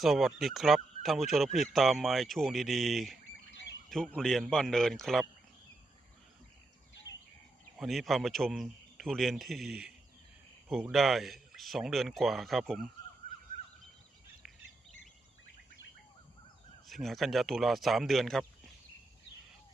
สวัสดีครับ ท่านผู้ชมและผู้ติดตามมาช่วงดีๆ ทุเรียนบ้านเนินครับ วันนี้พามาชมทุเรียนที่ปลูกได้สองเดือนกว่าครับผม สิงหากันยาตุลาสามเดือนครับ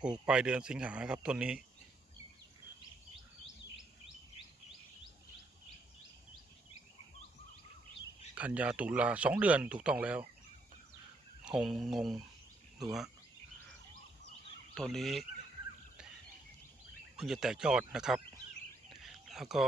ปลูกปลายเดือนสิงหาครับต้นนี้ กันยาตุลาสองเดือนถูกต้องแล้ว งงงงดูฮะต้นนี้เพิ่งจะแตกยอดนะครับ แล้วก็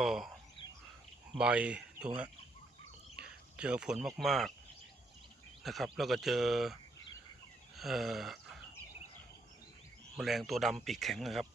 ใบดูฮะเจอฝนมากๆนะครับ แล้วก็เจอเอ่อแมลงตัวดำปีกแข็งนะครับ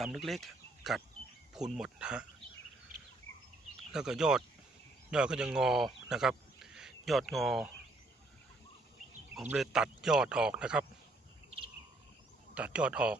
ดำๆเล็กๆ กัดพุนหมดนะฮะแล้วก็ยอดยอดก็จะงอนะครับ ยอดงอ ผมเลยตัดยอดออกนะครับ ตัดยอดออก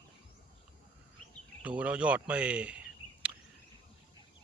ดูแล้วยอดไม่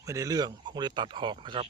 ไม่ได้เรื่องผมเลยตัดออกนะครับ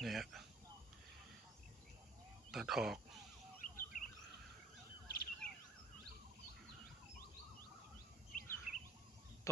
เนี่ยตัดออก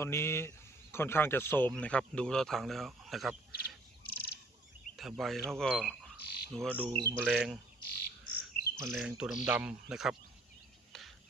ตอนนี้ค่อนข้างจะโทรมนะครับ ดูท่าทางแล้วนะครับแต่ใบเขาก็ดูว่าดูแมลงแมลงตัวดำๆนะครับ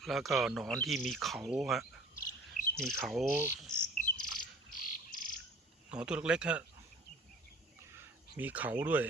แล้วก็หนอนที่มีเขาฮะมีเขา หนอนตัวเล็กๆฮะมีเขาด้วย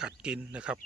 กัดกินนะครับ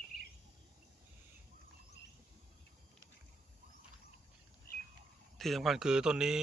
ที่สำคัญคือต้นนี้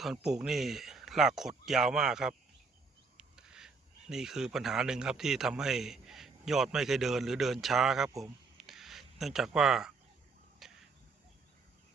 ตอนปลูกนี่รากขดยาวมากครับ นี่คือปัญหาหนึ่งครับที่ทำให้ยอดไม่เคยเดินหรือเดินช้าครับผม เนื่องจากว่า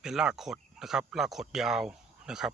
เป็นรากขดนะครับรากขดยาวนะครับ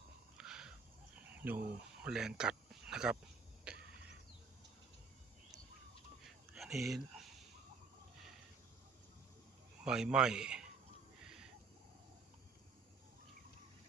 ดูแมลงกัดนะครับอันนี้ใบไหม้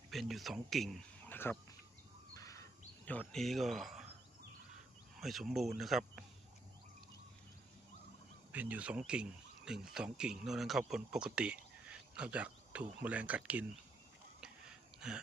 เป็นอยู่สองกิ่ง ยอดนี้ก็ไม่สมบูรณ์นะครับ เป็นอยู่สองกิ่งหนึ่งสองกิ่งนอกนั้นเข้าผลปกติ นอกจากถูกแมลงกัดกินนะฮะ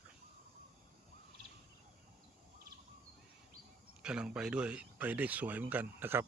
กำลังไปด้วยไปได้สวยเหมือนกันนะครับ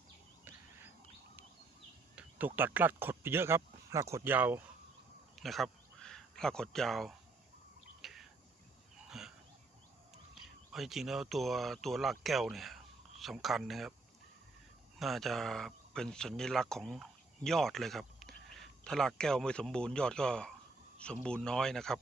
ถูกตัดรากขดไปเยอะครับรากขดยาวนะครับรากขดยาว เพราะจริงๆแล้วตัวตัวรากแก้วเนี่ยสำคัญนะครับ น่าจะเป็นสัญลักษณ์ของยอดเลยครับ ถ้ารากแก้วไม่สมบูรณ์ยอดก็สมบูรณ์น้อยนะครับ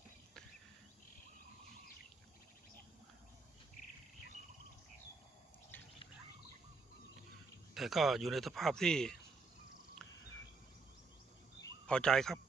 แต่ก็อยู่ในสภาพที่ พอใจครับ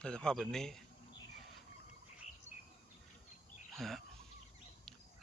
ในสภาพแบบนี้นะฮะ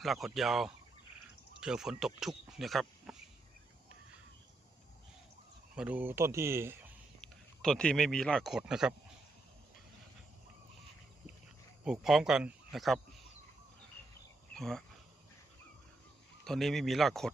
รากขดยาว เจอฝนตกชุกนะครับ มาดูต้นที่ต้นที่ไม่มีรากขดนะครับ ปลูกพร้อมกันนะครับต้นนี้ไม่มีรากขด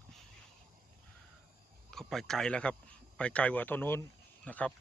ก็ไปไกลแล้วครับ ไปไกลกว่าต้นนู้นนะครับ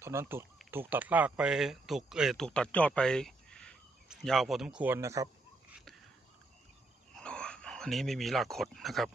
ต้นนั้นถูกถูกตัดรากไปถูกเออถูกตัดยอดไป ยาวพอสมควรนะครับ อันนี้ไม่มีรากขดนะครับ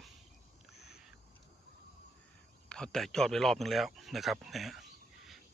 เขาแตกยอดไปรอบหนึ่งแล้วนะครับนะฮะ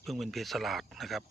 เพิ่งเป็นเพศสลาดนะครับ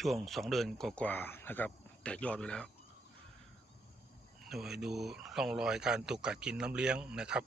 ช่วงสองเดือนกว่าๆนะครับ แตกยอดไปแล้ว โดยดูร่องรอยการถูกกัดกินน้ำเลี้ยงนะครับ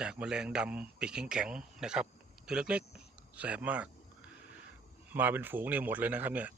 จากแมลงดำปีกแข็งๆนะครับ ตัวเล็กๆ แสบมาก มาเป็นฝูงนี่หมดเลยนะครับเนี่ย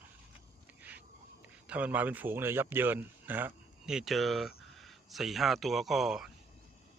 ถ้ามันมาเป็นฝูงเนี่ยยับเยินนะฮะนี่เจอสี่ห้าตัวก็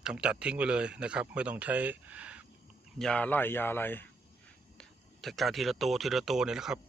กำจัดทิ้งไปเลยนะครับ ไม่ต้องใช้ยาไล่ยาอะไรจัดการทีละตัวทีละตัวเนี่ยนะครับ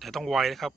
แต่ต้องไวนะครับ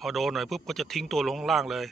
พอโดนหน่อยปุ๊บก็จะทิ้งตัวลงล่างเลย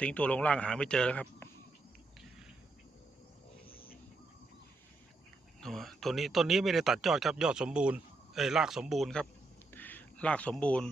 ทิ้งตัวลงล่างหาไม่เจอแล้วครับ ตัวนี้ต้นนี้ไม่ได้ตัดยอดครับยอดสมบูรณ์เอ้ยรากสมบูรณ์ครับรากสมบูรณ์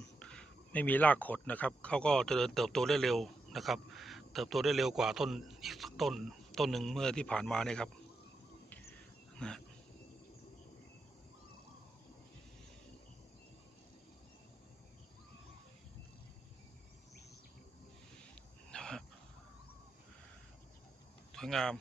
ไม่มีรากขดนะครับเขาก็เจริญเติบโตได้เร็วนะครับ เติบโตได้เร็วกว่าต้นอีกต้นต้นหนึ่งเมื่อที่ผ่านมาเนี่ยครับนะสวยงาม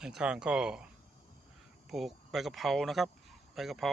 ด้านข้างก็ปลูกใบกะเพรานะครับ ใบกะเพรา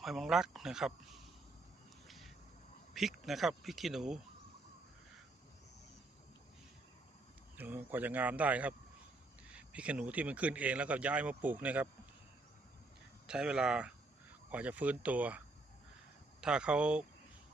หอยมังลักนะครับพริกนะครับพริกขี้หนูเดี๋ยวกว่าจะงามได้ครับพริกขี้หนูที่มันขึ้นเองแล้วก็ย้ายมาปลูกนะครับ ใช้เวลากว่าจะฟื้นตัว ถ้าเขา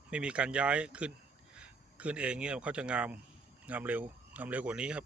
ไม่มีการย้ายขึ้นขึ้นเองเนี่ยเขาจะงามงามเร็วงามเร็วกว่านี้ครับ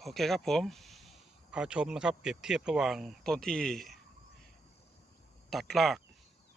โอเคครับผมาชมนะครับ เปรียบเทียบระหว่างต้นที่ตัดราก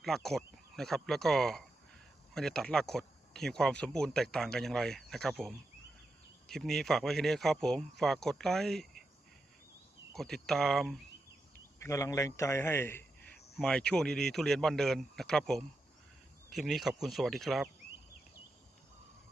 รากขดนะครับ แล้วก็ไม่ได้ตัดรากขดมีความสมบูรณ์แตกต่างกันอย่างไรนะครับ ผมคลิปนี้ฝากไว้แค่นี้ครับ ผมฝากกดไลค์กดติดตาม เป็นกำลังแรงใจให้มายช่วงดีๆทุเรียนบ้านเดินนะครับ ผมคลิปนี้ขอบคุณสวัสดีครับ